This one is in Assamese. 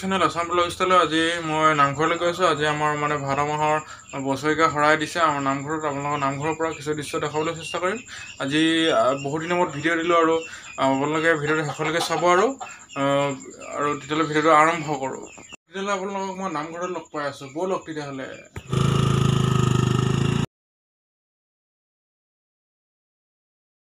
চেনেল আছাম ব্লগ ষ্টাইলৰ আজি মই নামঘৰলৈ গৈছোঁ। আজি আমাৰ মানে ভাদ মাহৰ বছৰেকীয়া শৰাই দিছে। আমাৰ নামঘৰত আপোনালোকৰ নামঘৰৰ পৰা কিছু দৃশ্য দেখাবলৈ চেষ্টা কৰিম। আজি বহুত দিনৰ মূৰত ভিডিঅ' দিলোঁ আৰু আপোনালোকে ভিডিঅ'টো শেষলৈকে চাব আৰু আৰু তেতিয়াহ'লে ভিডিঅ'টো আৰম্ভ কৰোঁ। তেতিয়াহ'লে আপোনালোকক মই নামঘৰত লগ পাই আছোঁ। ব'লক তেতিয়াহ'লে।